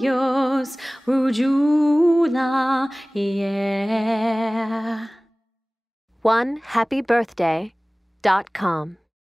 yours, Rujuna, yeah. One happy birthday dot com.